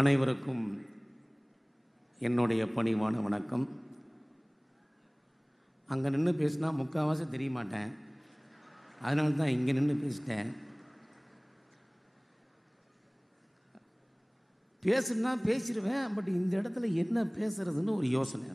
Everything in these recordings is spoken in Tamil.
அனைவருக்கும் என்னுடைய பணிவான வணக்கம். அங்கே நின்று பேசினா முக்கால்வாசி தெரிய மாட்டேன். அதனால தான் இங்கே நின்று பேசிட்டேன். பேசுனா பேசிடுவேன் பட் இந்த இடத்துல என்ன பேசுறதுன்னு ஒரு யோசனை.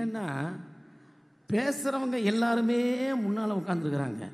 ஏன்னா பேசுகிறவங்க எல்லாருமே முன்னால் உட்காந்துருக்குறாங்க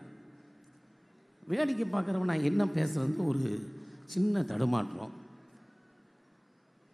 வேடிக்கை பார்க்குறவன் நான் என்ன பேசுகிறதுன்னு ஒரு சின்ன தடுமாற்றம்.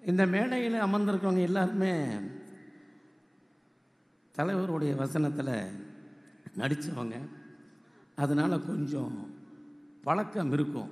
இந்த மேடையில் அமர்ந்திருக்கிறவங்க எல்லாருமே தலைவருடைய வசனத்தில் நடித்தவங்க அதனால் கொஞ்சம் பழக்கம் இருக்கும்.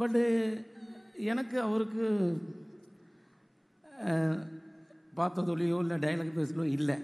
பட்டு எனக்கு அவருக்கு பார்த்ததுலையோ இல்லை டைலாக் பேசலோ இல்லை.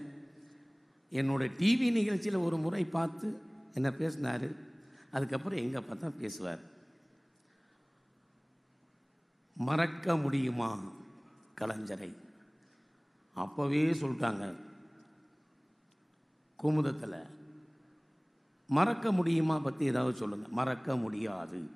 என்னோட டிவி நிகழ்ச்சியில் ஒரு முறை பார்த்து என்னை பேசினார் அதுக்கப்புறம் எங்கே பார்த்தா பேசுவார். மறக்க முடியுமா? கலைஞரை. அப்போவே சொல்லிட்டாங்க. குமுதத்தில் மறக்க முடியுமா? பற்றி ஏதாவது சொல்லுங்கள் மறக்க முடியாது.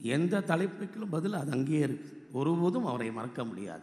எந்த தலைப்புக்கும் பதில் அது அங்கேயே இருக்குது ஒருபோதும் அவரை மறக்க முடியாது.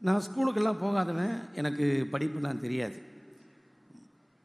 நான் ஸ்கூலுக்கெல்லாம் போகாதவன் எனக்கு படிப்புலாம் தெரியாது.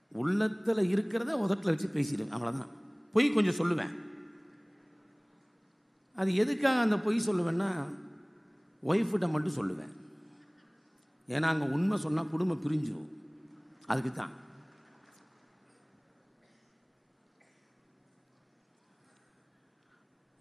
உள்ளத்தில் இருக்கிறத உதட்டில் வச்சு பேசிடுவேன். அவ்வளோதான் பொய் கொஞ்சம் சொல்லுவேன். அது எதுக்காக அந்த பொய் சொல்லுவேன்னா ஒய்ஃப்கிட்ட மட்டும் சொல்லுவேன். ஏன்னா அங்கே உண்மை சொன்னால் குடும்பம் பிரிஞ்சிடும் அதுக்கு தான்.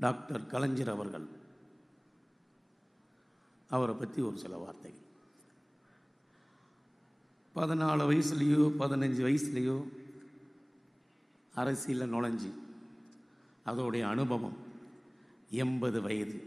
டாக்டர் கலைஞர் அவர்கள் அவரை பற்றி ஒரு சில வார்த்தைகள். பதினாலு வயசுலேயோ பதினஞ்சு வயசுலேயோ அரசியலில் நுழைஞ்சி அதோடைய அனுபவம் எண்பது வயது.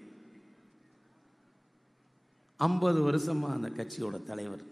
ஐம்பது வருஷமாக அந்த கட்சியோட தலைவர்.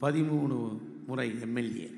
பதிமூணு முறை எம்எல்ஏ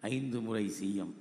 ஐந்து முறை சிஎம்.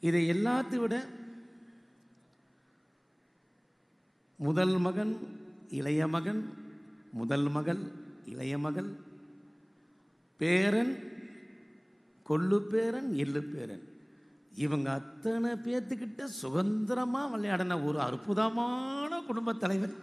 இதை எல்லாத்தை விட முதல் மகன் இளைய மகன் முதல் மகள் இளைய மகள் பேரன் கொள்ளு பேரன் எள்ளு பேரன். இவங்க அத்தனை பேர்த்துக்கிட்ட சுதந்திரமாக விளையாடின ஒரு அற்புதமான குடும்பத் தலைவர்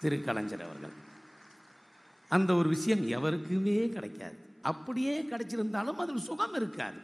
திரு கலைஞர் அவர்கள். அந்த ஒரு விஷயம் எவருக்குமே கிடைக்காது. அப்படியே கிடைச்சிருந்தாலும் அதில் சுகம் இருக்காது.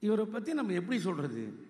இவரை பற்றி நம்ம எப்படி சொல்கிறது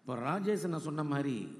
இப்போ ராஜேஷ் நான் சொன்ன மாதிரி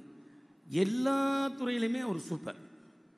எல்லா துறையிலையுமே ஒரு சூப்பர்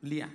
இல்லையா?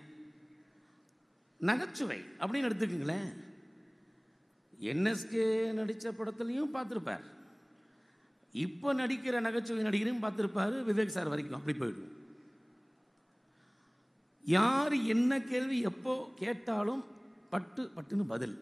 நகைச்சுவை அப்படின்னு எடுத்துக்கங்களேன். என்எஸ்கே நடித்த படத்துலையும் பார்த்துருப்பார். இப்போ நடிக்கிற நகைச்சுவை நடிகரையும் பார்த்துருப்பாரு விவேக் சார் வரைக்கும். அப்படி போயிடும் யார் என்ன கேள்வி எப்போ கேட்டாலும் பட்டு பட்டுன்னு பதில்.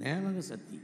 நேமக சக்தி.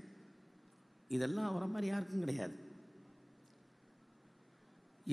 இதெல்லாம் அவரை மாதிரி யாருக்கும் கிடையாது.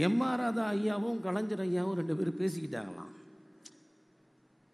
எம்ஆர் ராதா ஐயாவும் கலைஞர் ஐயாவும் ரெண்டு பேரும் பேசிக்கிட்டாங்களாம்.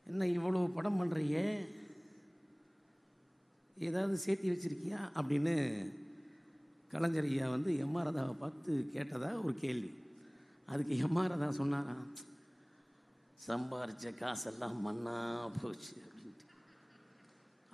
என்ன இவ்வளோ படம் பண்ணுறியே ஏதாவது சேர்த்தி வச்சிருக்கியா அப்படின்னு கலைஞர் ஐயா வந்து எம்ஆர் அதாவை பார்த்து கேட்டதா ஒரு கேள்வி. அதுக்கு எம்ஆர் அதா சொன்னாராம் சம்பாரித்த காசெல்லாம் மண்ணாக போச்சு அப்படின்ட்டு.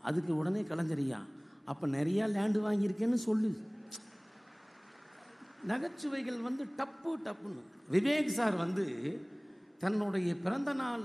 அதுக்கு உடனே கலைஞர் ஐயா அப்போ நிறையா லேண்டு வாங்கியிருக்கேன்னு சொல்லு. நகைச்சுவைகள் வந்து டப்பு டப்புன்னு. விவேக் சார் வந்து தன்னுடைய பிறந்த நாள்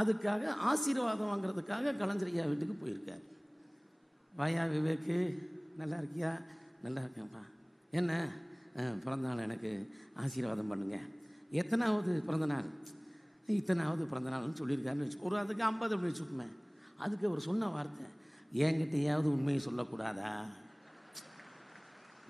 அதுக்காக ஆசீர்வாதம் வாங்கிறதுக்காக கலைஞர் ஐயா வீட்டுக்கு போயிருக்கார். வாயா விவேக்கு நல்லா இருக்கியா? நல்லா இருக்கேன்ப்பா. என்ன? பிறந்தநாள் எனக்கு ஆசீர்வாதம் பண்ணுங்க. எத்தனாவது பிறந்தநாள்? இத்தனாவது பிறந்த நாள்னு சொல்லியிருக்காருன்னு வச்சு ஒரு அதுக்கு ஐம்பது அப்படி வச்சுக்கோமே. அதுக்கு அவர் சொன்ன வார்த்தை என்கிட்டயாவது உண்மையை சொல்லக்கூடாதா?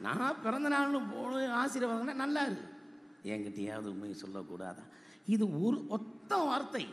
நான் பிறந்தநாள்னு போன ஆசீர்வாதம்னா நல்லா இருக்கு என்கிட்டயாவது உண்மையை சொல்லக்கூடாதா? இது ஒரு ஒத்த வார்த்தை.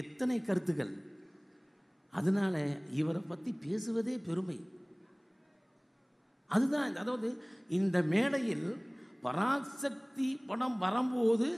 எத்தனை கருத்துக்கள் அதனால இவரை பற்றி பேசுவதே பெருமை. அதுதான் அதாவது இந்த மேடையில் பராசக்தி படம் வரும்போது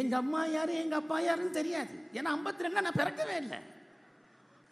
எங்கள் அம்மா யார் எங்கள் அப்பா யாருன்னு தெரியாது. ஏன்னா ஐம்பத்தி ரெண்டு நான் பிறக்கவே இல்லை.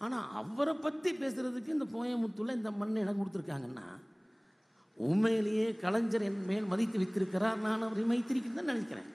ஆனால் அவரை பற்றி பேசுகிறதுக்கு இந்த கோயமுத்தூரில் இந்த மண் இடம் கொடுத்துருக்காங்கன்னா உண்மையிலேயே கலைஞர் என் மேல் மதித்து வைத்திருக்கிறார் நான் அவரை மைத்திருக்கிறேன் தான் நினைக்கிறேன்.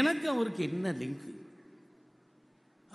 எனக்கு அவருக்கு என்ன லிங்க்கு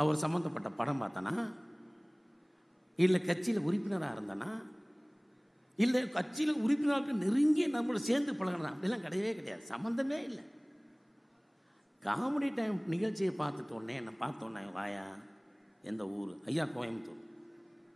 அவர் சம்மந்தப்பட்ட படம் பார்த்தனா இல்லை கட்சியில் உறுப்பினராக இருந்தனா இல்லை கட்சியில் உறுப்பினருக்கு நெருங்கி நம்மளை சேர்ந்து பழகினா அப்படிலாம் கிடையவே கிடையாது. சம்மந்தமே இல்லை. காமெடி டைம் நிகழ்ச்சியை பார்த்துட்டு உடனே என்னை பார்த்தோன்னே வாயா எந்த ஊர்? ஐயா கோயம்புத்தூர்.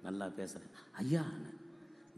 நல்லா பேசுகிறேன் ஐயா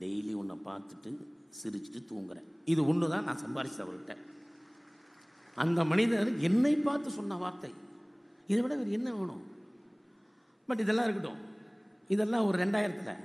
டெய்லி உன்னை பார்த்துட்டு சிரிச்சிட்டு தூங்குறேன். இது ஒன்று தான் நான் சம்பாரிச்சது அவர்கிட்ட அந்த மனிதர் என்னை பார்த்து சொன்ன வார்த்தை. இதை விட வேறு என்ன வேணும்? பட் இதெல்லாம் இருக்கட்டும். இதெல்லாம் ஒரு ரெண்டாயிரத்தில்.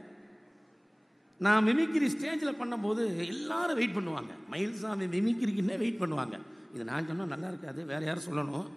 நான் மிமிக்ரி ஸ்டேஜில் பண்ணும்போது எல்லாரும் வெயிட் பண்ணுவாங்க. மயில்சாமி மிமிக்ரிக்குன்னே வெயிட் பண்ணுவாங்க. இது நான் சொன்னால் நல்லா இருக்காது வேறு யாரும் சொல்லணும்.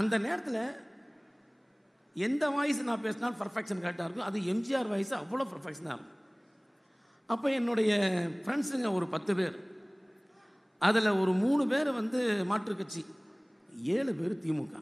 அந்த நேரத்தில் எந்த வாய்ஸ் நான் பேசினாலும் பர்ஃபெக்ஷன் கரெக்டாக இருக்கும். அது எம்ஜிஆர் வாய்ஸ் அவ்வளோ பர்ஃபெக்ஷனாக இருக்கும். அப்போ என்னுடைய ஃப்ரெண்ட்ஸுங்க ஒரு பத்து பேர். அதில் ஒரு மூணு பேர் வந்து மாற்றுக்கட்சி ஏழு பேர் திமுக.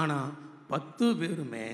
ஆனால் பத்து பேருமே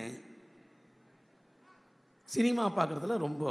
சினிமா பார்க்குறதுல ரொம்ப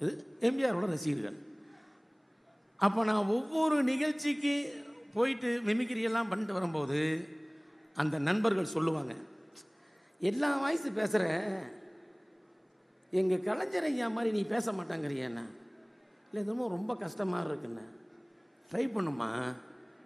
இது எம்ஜிஆரோட ரசிகர்கள். அப்போ நான் ஒவ்வொரு நிகழ்ச்சிக்கு போயிட்டு மிமிக்ரி எல்லாம் பண்ணிட்டு வரும்போது அந்த நண்பர்கள் சொல்லுவாங்க எல்லா வாய்ஸு பேசுகிற எங்கள் கலைஞர் ஐயா மாதிரி நீ பேச மாட்டாங்கிறியண்ணா இல்லை இதுவும் ரொம்ப கஷ்டமாக இருக்குண்ணே ட்ரை பண்ணுமா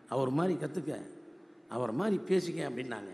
அவர் மாதிரி கற்றுக்க அவர் மாதிரி பேசிக்க அப்படின்னாங்க.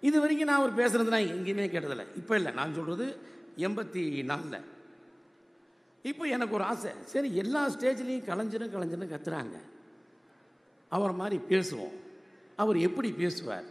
இது வரைக்கும் நான் அவர் பேசுகிறது நான் எங்கேயுமே கேட்டதில்லை. இப்போ இல்லை நான் சொல்கிறது எண்பத்தி நாலில். இப்போ எனக்கு ஒரு ஆசை. சரி எல்லா ஸ்டேஜ்லேயும் கலைஞரும் கலைஞரும் கத்துறாங்க. அவர் மாதிரி பேசுவோம். அவர் எப்படி பேசுவார்?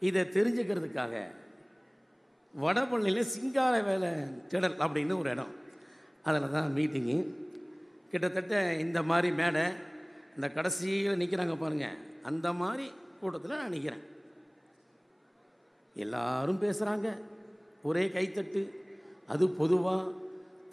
இதை தெரிஞ்சுக்கிறதுக்காக வடபழனியில் சிங்கார வேலை திடல் அப்படின்னு ஒரு இடம். அதில் தான் மீட்டிங்கு. கிட்டத்தட்ட இந்த மாதிரி மேடை இந்த கடைசியில் நிற்கிறாங்க பாருங்கள் அந்த மாதிரி கூட்டத்தில் நான் நிற்கிறேன் எல்லாரும் பேசுகிறாங்க ஒரே கைத்தட்டு. அது பொதுவாக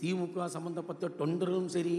திமுக சம்மந்தப்பட்ட தொண்டர்களும் சரி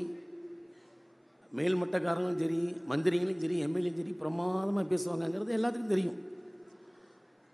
மேல்மட்டக்காரங்களும் சரி மந்திரிகளும் சரி எம்எல்ஏயும் சரி பிரமாதமாக பேசுவாங்கங்கிறது எல்லாத்துக்கும் தெரியும்.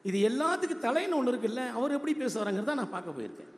இது எல்லாத்துக்கும் தலைன்னு ஒன்று இருக்குல்ல அவர் எப்படி பேசுவாருங்கிறத நான் பார்க்க போயிருக்கேன்.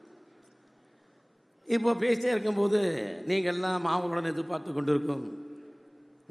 இப்போ பேசிட்டே இருக்கும்போது நீங்கள் எல்லாம் மாவளுடன் எதிர்பார்த்து கொண்டிருக்கும்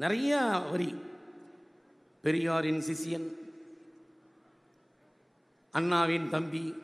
நிறையா வரி. பெரியாரின் சிஷியன் அண்ணாவின் தம்பி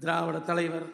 திராவிட தலைவர்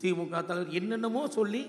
திமுக தலைவர் என்னென்னமோ சொல்லி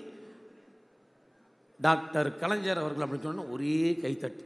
டாக்டர் கலைஞர் அவர்கள் அப்படின்னு சொன்னால் ஒரே கைத்தட்டு.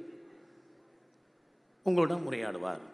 உங்களிடம் உரையாடுவார்.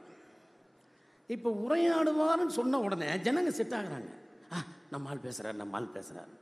இப்போ உரையாடுவார்னு சொன்ன உடனே ஜனங்க செட் ஆகுறாங்க. ஆ நம்ம ஆள் பேசுகிறார் நம்ம ஆள் பேசுகிறார்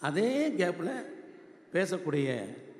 அதே கேப்பில் பேசக்கூடிய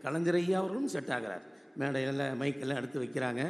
கலைஞரையா அவர்களும் செட் ஆகிறார். மேடையில் மைக்கெல்லாம் எடுத்து வைக்கிறாங்க.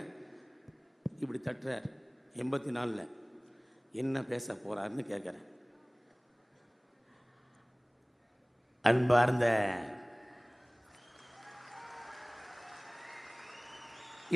இப்படி தட்டுறார். எண்பத்தி நாலில் என்ன பேச போகிறாருன்னு கேட்குறேன் அன்பார்ந்த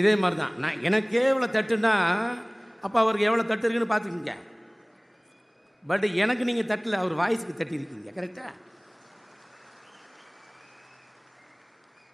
இதே மாதிரி தான் நான் எனக்கே எவ்வளோ தட்டுன்னா அப்போ அவருக்கு எவ்வளோ தட்டு இருக்குன்னு பார்த்துக்கோங்க. பட் எனக்கு நீங்கள் தட்டில் அவர் வாய்ஸுக்கு தட்டியிருக்கீங்க கரெக்டா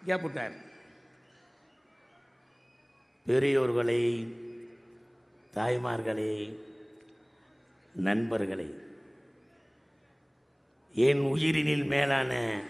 கேப் விட்டார். பெரியோர்களே தாய்மார்களே நண்பர்களே என் உயிரினில் மேலான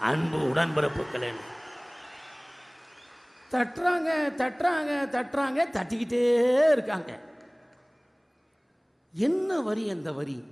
அன்பு உடன்பிறப்புகளே. தட்டுறாங்க தட்டுறாங்க தட்டுறாங்க தட்டிக்கிட்டே இருக்காங்க. என்ன வரி அந்த வரி?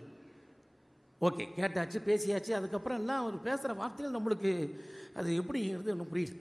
ஓகே கேட்டாச்சு பேசியாச்சு அதுக்கப்புறம் எல்லாம் அவர் பேசுகிற வார்த்தைகள் நம்மளுக்கு அது எப்படிங்கிறது ஒன்றும் புரியுது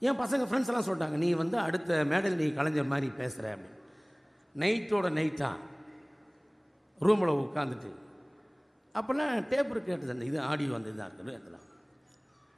என் பசங்க ஃப்ரெண்ட்ஸ் எல்லாம் சொல்லிட்டாங்க நீ வந்து அடுத்த மேடையில் நீ கலைஞர் மாதிரி பேசுகிற அப்படின்னு. நைட்டோட நைட்டாக ரூமில் உட்காந்துட்டு அப்போல்லாம் டேப் கேட்டது அந்த இது ஆடியோ அந்த இதாக இருக்குது அதெல்லாம்.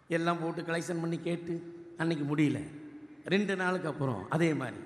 எல்லாம் போட்டு கலெக்ஷன் பண்ணி கேட்டு அன்னைக்கு முடியல. ரெண்டு நாளுக்கு அப்புறம் அதே மாதிரி.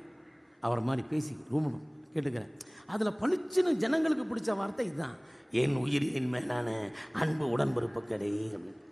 அவரை மாதிரி பேசி ரூம் கேட்டுக்கிறேன். அதில் பளிச்சுன்னு ஜனங்களுக்கு பிடிச்ச வார்த்தை இதுதான். என் உயிரின் மேலான அன்பு உடன்பிறப்பு கடை அப்படின்னு.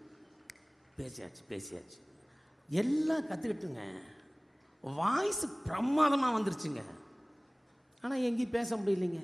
பேசியாச்சு பேசியாச்சு. எல்லாம் கற்றுக்கிட்டுங்க வாய்ஸ் பிரமாதமாக வந்துருச்சுங்க. ஆனால் எங்கேயும் பேச முடியலைங்க.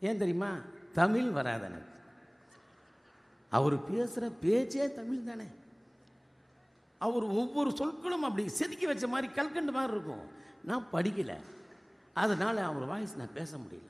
ஏன் தெரியுமா? தமிழ் வராது எனக்கு அவர் பேசுகிற பேச்சே தமிழ் தானே. அவர் ஒவ்வொரு சொற்களும் அப்படி செதுக்கி வச்ச மாதிரி கல்கண்டு மாதிரி இருக்கும். நான் படிக்கலை. அதனால் அவர் வாய்ஸ் நான் பேச முடியல.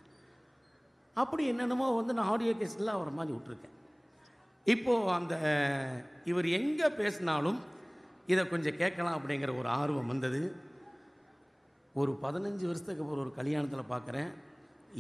அப்படி என்னென்னமோ வந்து நான் ஆடியோ கேஸில் அவரை மாதிரி விட்டுருக்கேன். இப்போது அந்த இவர் எங்கே பேசினாலும் இதை கொஞ்சம் கேட்கலாம் அப்படிங்கிற ஒரு ஆர்வம் வந்தது. ஒரு பதினஞ்சு வருஷத்துக்கு அப்புறம் ஒரு கல்யாணத்தில் பார்க்குறேன்.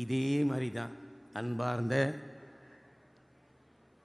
இதே மாதிரி தான் அன்பார்ந்த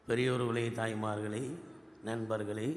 பெரியோர்களே தாய்மார்களே நண்பர்களே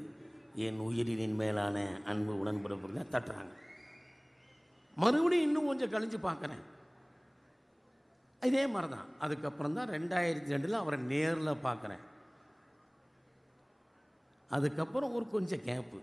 என் உயிரினின் மேலான அன்பு உடன்பிறப்புகள் தட்டுறாங்க. மறுபடியும் இன்னும் கொஞ்சம் கழிஞ்சு பார்க்குறேன். இதே மாதிரி தான் அதுக்கப்புறம் தான் ரெண்டாயிரத்தி ரெண்டில் அவரை நேரில் பார்க்குறேன். அதுக்கப்புறம் ஒரு கொஞ்சம் கேப்பு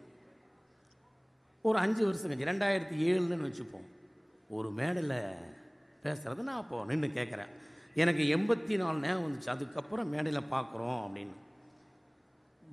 ஒரு அஞ்சு வருஷம் கழிச்சு ரெண்டாயிரத்தி ஏழுன்னு வச்சுப்போம். ஒரு மேடையில் பேசுகிறத நான் அப்போ நின்று கேட்குறேன் எனக்கு எண்பத்தி நாலு நேரம் வந்துச்சு. அதுக்கப்புறம் மேடையில் பார்க்குறோம் அப்படின்னு.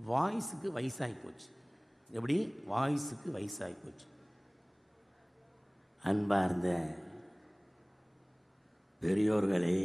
வாய்ஸுக்கு வயசாகி போச்சு. எப்படி? வாய்ஸுக்கு வயசாகி போச்சு. இருந்த பெரியோர்களே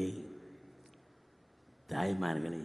தாய்மார்களே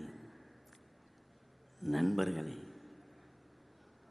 நண்பர்களே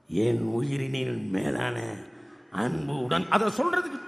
என் உயிரினின் மேலான அன்பு உடன் அதை சொல்கிறதுக்கு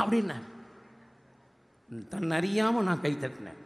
அப்படின்னார் தன் அறியாமல் நான் கை தட்டினேன்.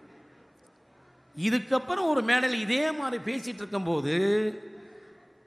இதுக்கப்புறம் ஒரு மேடையில் இதே மாதிரி பேசிகிட்டு இருக்கும்போது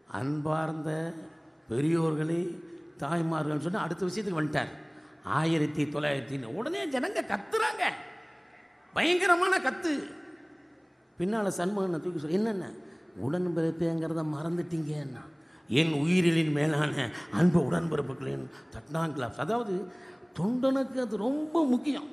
அன்பார்ந்த பெரியோர்களே தாய்மார்கள் சொன்னால் அடுத்த விஷயத்துக்கு வந்துட்டார். ஆயிரத்தி தொள்ளாயிரத்தி உடனே ஜனங்க கத்துறாங்க. பயங்கரமான கத்து. பின்னால் சண்முகனை தூக்கி சொல்ல என்னென்ன? உடன்பிறப்புங்கிறத மறந்துட்டீங்கன்னா என் உயிரிலின் மேலான அன்பு உடன்பிறப்புகளின் தட்னாங்கிளாஸ் அதாவது தொண்டனுக்கு அது ரொம்ப முக்கியம்.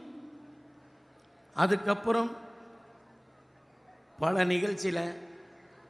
அதுக்கப்புறம் பல நிகழ்ச்சியில்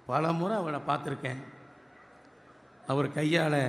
பல முறை அவரை பார்த்துருக்கேன். அவர் கையால்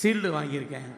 சீல்டு வாங்கியிருக்கேன்.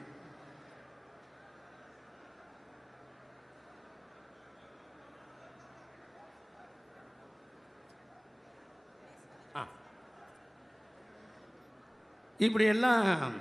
இப்படியெல்லாம்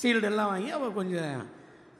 சீல்டெல்லாம் வாங்கி அவள் கொஞ்சம்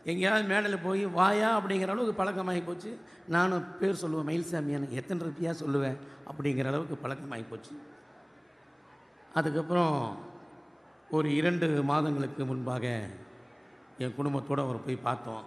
எங்கேயாவது மேடையில் போய் வாயா அப்படிங்கிற அளவுக்கு பழக்கமாகி போச்சு. நானும் பேர் சொல்லுவேன் மயில்சாமியான எத்தனை ரூபியா சொல்லுவேன்? அப்படிங்கிற அளவுக்கு பழக்கமாகி போச்சு. அதுக்கப்புறம் ஒரு இரண்டு மாதங்களுக்கு முன்பாக என் குடும்பத்தோடு அவர் போய் பார்த்தோம்.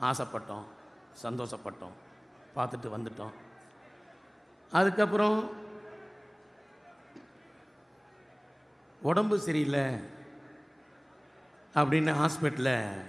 ஆசைப்பட்டோம் சந்தோஷப்பட்டோம் பார்த்துட்டு வந்துட்டோம். அதுக்கப்புறம் உடம்பு சரியில்லை. அப்படின்னு ஹாஸ்பிட்டலில்.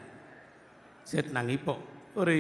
சேர்த்துனாங்க இப்போ ஒரு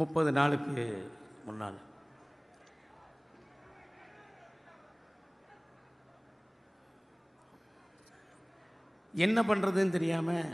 முப்பது நாளுக்கு முன்னால். என்ன பண்ணுறதுன்னு தெரியாமல்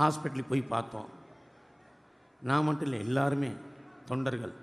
ஹாஸ்பிட்டலுக்கு போய் பார்த்தோம். நான் மட்டும் இல்லை எல்லாருமே தொண்டர்கள்.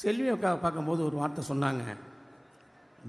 செல்வி அக்கா பார்க்கும்போது ஒரு வார்த்தை சொன்னாங்க.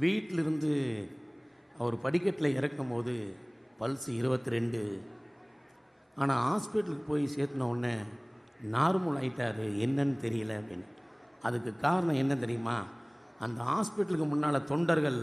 வீட்டிலிருந்து அவர் படிக்கட்டில் இறக்கும்போது பல்ஸ் இருபத்தி ரெண்டு ஆனால் ஹாஸ்பிட்டலுக்கு போய் சேர்த்துன உடனே நார்மல் ஆகிட்டார் என்னன்னு தெரியல அப்படின்னு. அதுக்கு காரணம் என்ன தெரியுமா? அந்த ஹாஸ்பிட்டலுக்கு முன்னால் தொண்டர்கள்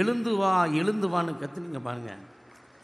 எழுந்து வா எழுந்து வான்னு கத்துனீங்க பாருங்கள்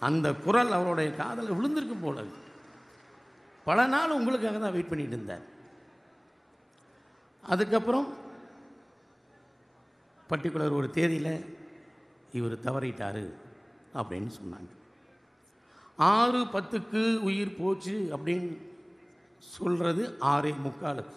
அந்த குரல் அவருடைய காதலில் விழுந்திருக்கு போல பல நாள் உங்களுக்காக தான் வெயிட் பண்ணிட்டு இருந்தார். அதுக்கப்புறம் பர்டிகுலர் ஒரு தேதியில் இவர் தவறிட்டார் அப்படின்னு சொன்னாங்க. ஆறு பத்துக்கு உயிர் போச்சு அப்படின்னு சொல்கிறது ஆறே முக்காலுக்கு.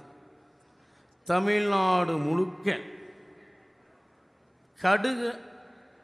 தமிழ்நாடு முழுக்க கடுகு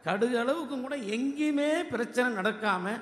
கடுகு அளவுக்கும் கூட எங்கேயுமே பிரச்சனை நடக்காமல்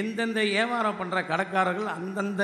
எந்தெந்த வியாபாரம் பண்ணுற கடைக்காரர்கள் அந்தந்த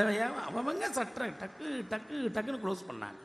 அவங்க சட்டை டக்கு டக்கு டக்குன்னு க்ளோஸ் பண்ணாங்க.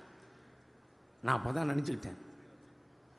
நான் அப்போ தான் நினச்சிக்கிட்டேன்.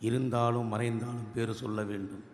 இருந்தாலும் மறைந்தாலும் பேர் சொல்ல வேண்டும்.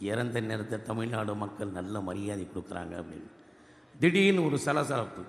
இறந்த நேரத்தை தமிழ்நாடு மக்கள் நல்ல மரியாதை கொடுக்குறாங்க அப்படின்னு. திடீர்னு ஒரு சலசலப்பு.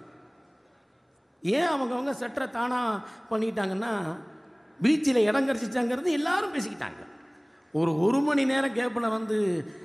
ஏன் அவங்கவங்க சட்டரை தானாக பண்ணிட்டாங்கன்னா பீச்சில் இடம் கிடச்சிச்சாங்கிறது எல்லாரும் பேசிக்கிட்டாங்க. ஒரு ஒரு மணி நேரம் கேப்பில் வந்து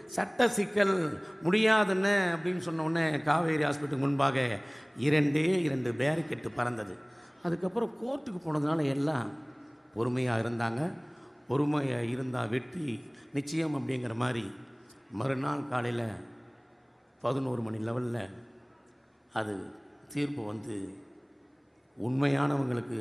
சட்ட சிக்கல் முடியாதுன்னு அப்படின்னு சொன்னோடனே காவேரி ஹாஸ்பிட்டலுக்கு முன்பாக இரண்டே இரண்டு பேரிக்கெட்டு பறந்தது. அதுக்கப்புறம் கோர்ட்டுக்கு போனதுனால எல்லாம் பொறுமையாக இருந்தாங்க. பொறுமையாக இருந்தால் வெற்றி நிச்சயம் அப்படிங்கிற மாதிரி மறுநாள் காலையில் பதினோரு மணி லெவலில் அது தீர்ப்பு வந்து உண்மையானவங்களுக்கு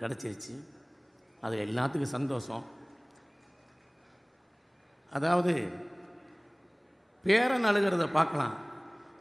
கிடச்சிருச்சு. அது எல்லாத்துக்கும் சந்தோஷம். அதாவது பேரன் அழுகிறத பார்க்கலாம்.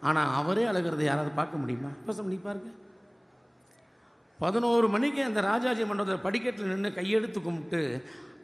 ஆனால் அவரே அழுகிறத யாராவது பார்க்க முடியுமா? பேச முடியும் பாருங்க. பதினோரு மணிக்கு அந்த ராஜாஜி மண்டபத்தில் படிக்கட்டில் நின்று கையெடுத்து கும்பிட்டு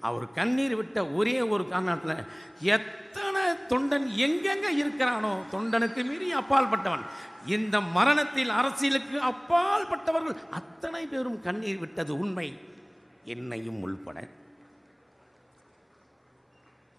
அவர் கண்ணீர் விட்ட ஒரே ஒரு காரணத்தில் எத்தனை தொண்டன் எங்கெங்க இருக்கிறானோ தொண்டனுக்கு மீறி அப்பால்பட்டவன். இந்த மரணத்தில் அரசியலுக்கு அப்பால்பட்டவர்கள் அத்தனை பேரும் கண்ணீர் விட்டது உண்மை. என்னையும் உள்பட.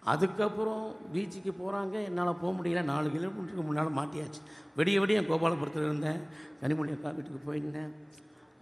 அதுக்கப்புறம் பீச்சுக்கு போகிறாங்க என்னால் போக முடியல. நாலு கிலோமீட்டருக்கு முன்னால் மாட்டியாச்சு. விடிய விடிய கோபாலபுரத்தில் இருந்தேன். கனிமொழி அக்கா வீட்டுக்கு போயிருந்தேன்.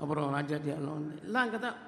அப்புறம் ராஜாட்டி வந்தேன் எல்லாம் அங்கே தான்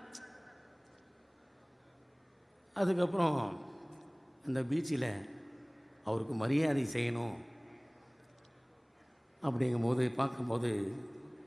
அதுக்கப்புறம் அந்த பீச்சில் அவருக்கு மரியாதை செய்யணும் அப்படிங்கும்போது பார்க்கும்போது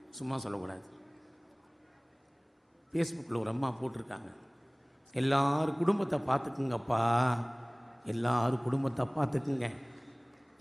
சும்மா சொல்லக்கூடாது. ஃபேஸ்புக்கில் ஒரு அம்மா போட்டிருக்காங்க. எல்லாரும் குடும்பத்தை பார்த்துக்குங்கப்பா. எல்லாரும் குடும்பத்தை பார்த்துக்குங்க.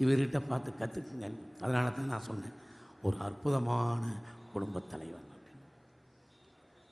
இவர்கிட்ட பார்த்து கற்றுக்குங்க அதனால தான் நான் சொன்னேன். ஒரு அற்புதமான குடும்பத் தலைவர்.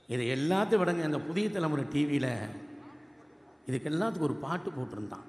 இதை எல்லாத்தையும் விடங்க அந்த புதிய தலைமுறை டிவியில் இதுக்கு எல்லாத்துக்கும் ஒரு பாட்டு போட்டிருந்தான்.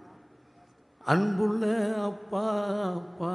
அன்புள்ள அப்பா அப்பா.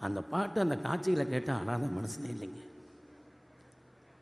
அந்த பாட்டு அந்த காட்சிகளை கேட்டால் அழாத மனசுனே இல்லைங்க.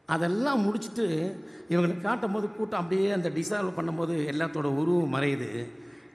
அதெல்லாம் முடிச்சுட்டு இவங்களுக்கு காட்டும் போது கூட்டம் அப்படியே அந்த டிசால்வ் பண்ணும்போது எல்லாத்தோட உருவம் மறையுது.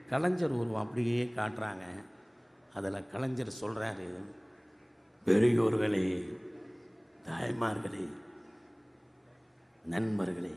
கலைஞர் உருவம் அப்படியே காட்டுறாங்க. அதில் கலைஞர் சொல்கிறாரு பெரியோர்களே தாய்மார்களே நண்பர்களே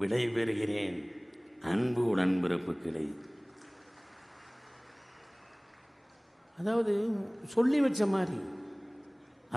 விடைபெறுகிறேன். அன்பு உடன்பிறப்புகளே அதாவது சொல்லி வச்ச மாதிரி.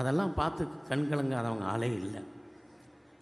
அதெல்லாம் பார்த்து கண் கலங்காதவங்க ஆளே இல்லை.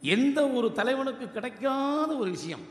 எந்த ஒரு தலைவனுக்கு கிடைக்காத ஒரு விஷயம்.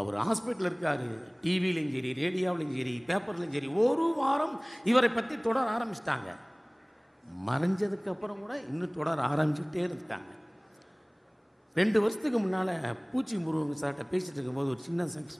அவர் ஹாஸ்பிட்டலில் இருக்கார். டிவிலையும் சரி ரேடியோவிலையும் சரி பேப்பர்லையும் சரி ஒரு வாரம் இவரை பற்றி தொடர ஆரம்பிச்சிட்டாங்க. மறைஞ்சதுக்கப்புறம் கூட இன்னும் தொடர ஆரம்பிச்சுக்கிட்டே இருக்காங்க. ரெண்டு வருஷத்துக்கு முன்னால் பூச்சி முருகன் சார்கிட்ட பேசிகிட்டு இருக்கும்போது ஒரு சின்ன சக்ஸ்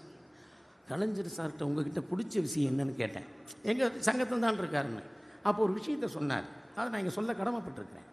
கலைஞர் சார்கிட்ட உங்ககிட்ட பிடிச்ச விஷயம் என்னன்னு கேட்டேன். எங்கள் சங்கத்தில் தான் இருக்காருன்னு. அப்போ ஒரு விஷயத்த சொன்னார். அதை நான் இங்கே சொல்ல கடமைப்பட்டிருக்கிறேன்.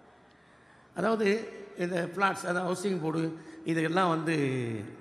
அதாவது இந்த ஃப்ளாட்ஸ் அதாவது ஹவுசிங் போர்டு இதெல்லாம் வந்து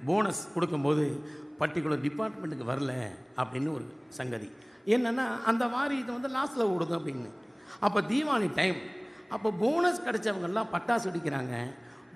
போனஸ் கொடுக்கும்போது பர்டிகுலர் டிபார்ட்மெண்ட்டுக்கு வரல அப்படின்னு ஒரு சங்கதி. என்னென்னா அந்த வாரி இது வந்து லாஸ்ட்டில் ஓடுது அப்படின்னு. அப்போ தீபாவளி டைம் அப்போ போனஸ் கிடைச்சவங்கெல்லாம் பட்டாசு வெடிக்கிறாங்க.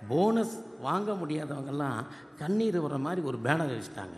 போனஸ் வாங்க முடியாதவங்கெல்லாம் கண்ணீர் வர மாதிரி ஒரு பேனர் வச்சுட்டாங்க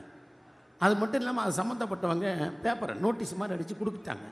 அது மட்டும் இல்லாமல் அது சம்மந்தப்பட்டவங்க பேப்பரை நோட்டீஸ் மாதிரி அடித்து கொடுத்துட்டாங்க.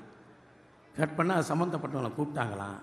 கட் பண்ணால் அது சம்மந்தப்பட்டவங்களை கூப்பிட்டாங்களாம்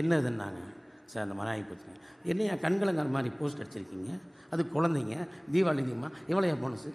என்னதுன்னாங்க. சார் அந்த மாதிரி ஆகிப்போச்சுங்க என்னையா கண்கலங்கிற மாதிரி போஸ்ட் அடிச்சிருக்கீங்க? அது குழந்தைங்க தீபாவளி தீமா எவ்வளோயா போனஸு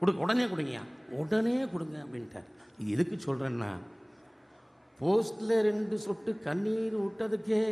கொடுக்க உடனே கொடுங்கயா உடனே கொடுங்க அப்படின்ட்டார். இது எதுக்கு சொல்கிறேன்னா போஸ்ட்டில் ரெண்டு சொட்டு கண்ணீர் விட்டதுக்கே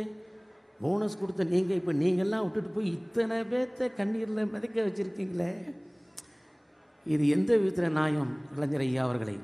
போனஸ் கொடுத்த நீங்கள் இப்போ நீங்கள்லாம் விட்டுட்டு போய் இத்தனை பேர்த்த கண்ணீரில் மிதக்க வச்சுருக்கீங்களே? இது எந்த விதத்தில் நியாயம்? இளைஞர் ஐயா அவர்களை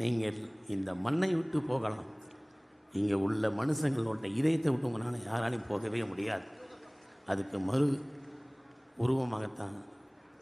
நீங்கள் இந்த மண்ணை விட்டு போகலாம். இங்கே உள்ள மனுஷங்களோட இதயத்தை விட்டு உங்களால் யாராலையும் போகவே முடியாது. அதுக்கு மறு உருவமாகத்தான்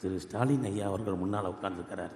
திரு ஸ்டாலின் ஐயா அவர்கள் முன்னால் உட்கார்ந்துருக்கிறார்.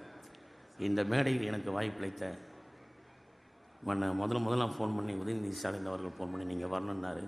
இந்த மேடையில் எனக்கு வாய்ப்பளித்த மன்ன முதல்ல முதல்ல ஃபோன் பண்ணி உதயநிதி ஸ்டாலின் அவர்கள் ஃபோன் பண்ணி நீங்கள் வரணுன்னாரு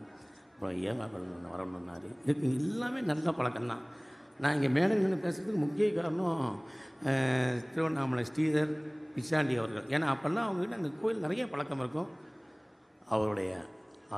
அப்புறம் ஏமாவல் வரணுன்னாரு இதுக்கு எல்லாமே நல்ல பழக்கம்தான். நான் இங்கே மேடை பேசுகிறதுக்கு முக்கிய காரணம் திருவண்ணாமலை ஸ்ரீதர் பிச்சாண்டி அவர்கள். ஏன்னா அப்போல்லாம் அவங்ககிட்ட அந்த கோயில் நிறைய பழக்கம் இருக்கும். அவருடைய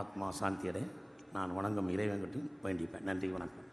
ஆத்மா சாந்தியடை நான் வணங்கும் இறைவன்கிட்ட வேண்டிப்பேன். நன்றி வணக்கம்.